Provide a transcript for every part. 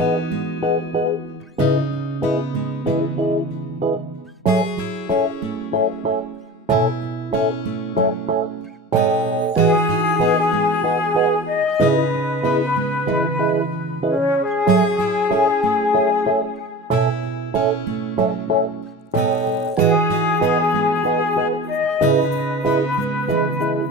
Thank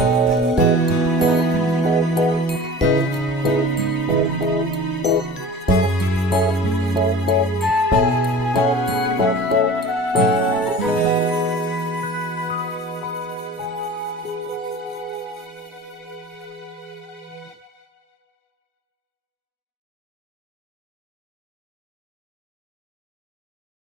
Thank you.